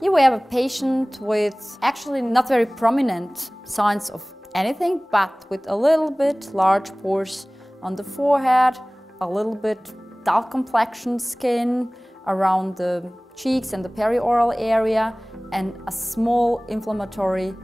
Here we have a patient with actually not very prominent signs of anything, but with a little bit large pores on the forehead, a little bit dark complexion skin around the cheeks and the perioral area, and a small inflammatory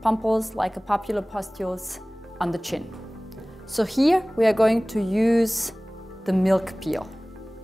pustules like a papular pustules on the chin. So here we are going to use the milk peel.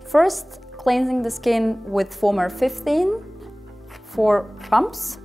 First, cleansing the skin with Foamer 15 four pumps.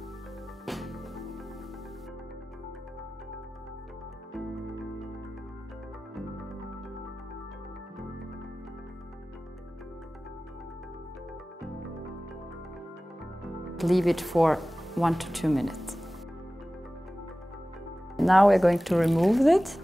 Leave it for one to two minutes. Now we're going to remove it.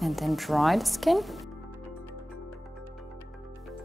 And then dry the skin.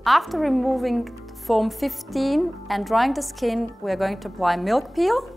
After removing foam 15 and drying the skin, we are going to apply milk peel.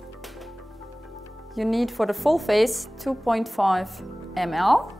You need for the full face 2.5 ml.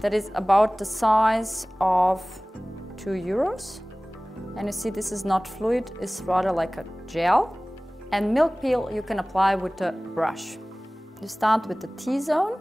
That is about the size of 2 euros. And you see this is not fluid, it's rather like a gel. And milk peel you can apply with a brush. You start with the T-zone.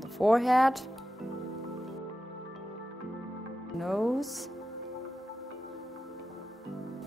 The forehead, nose,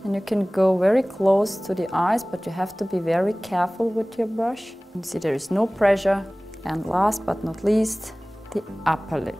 and you can go very close to the eyes, but you have to be very careful with your brush. You see there is no pressure. And last but not least, the upper lip.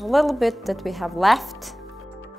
A little bit that we have left,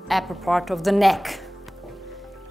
upper part of the neck.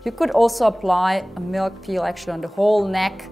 You could also apply a milk peel actually on the whole neck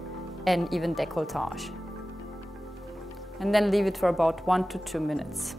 and even decolletage. And then leave it for about one to two minutes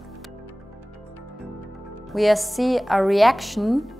we see a reaction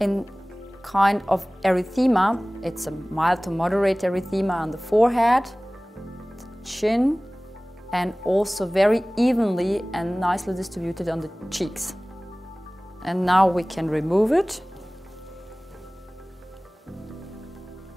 in kind of erythema. It's a mild to moderate erythema on the forehead, the chin, and also very evenly and nicely distributed on the cheeks. And now we can remove it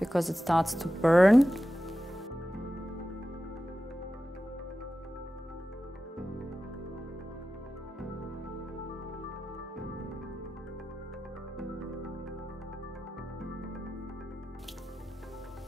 because it starts to burn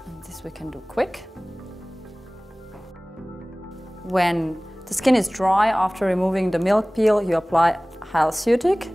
And This we can do quick. When the skin is dry after removing the milk peel, you apply Hyal Ceutic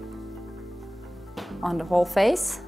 on the whole face.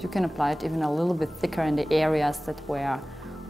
You can apply it even a little bit thicker in the areas that were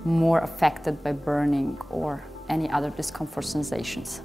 more affected by burning or any other discomfort sensations.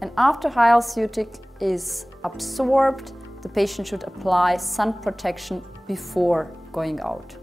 And after Hyal Ceutic is absorbed, the patient should apply sun protection before going out.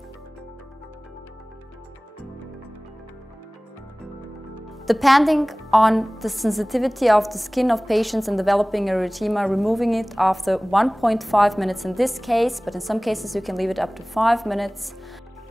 Depending on the sensitivity of the skin of patients in developing erythema, removing it after 1.5 minutes in this case, but in some cases you can leave it up to 5 minutes.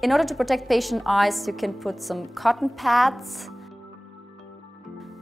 In order to protect patient eyes, you can put some cotton pads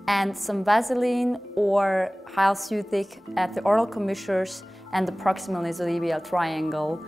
and some Vaseline or Hyal Ceutic at the oral commissures and the proximal nasolabial triangle.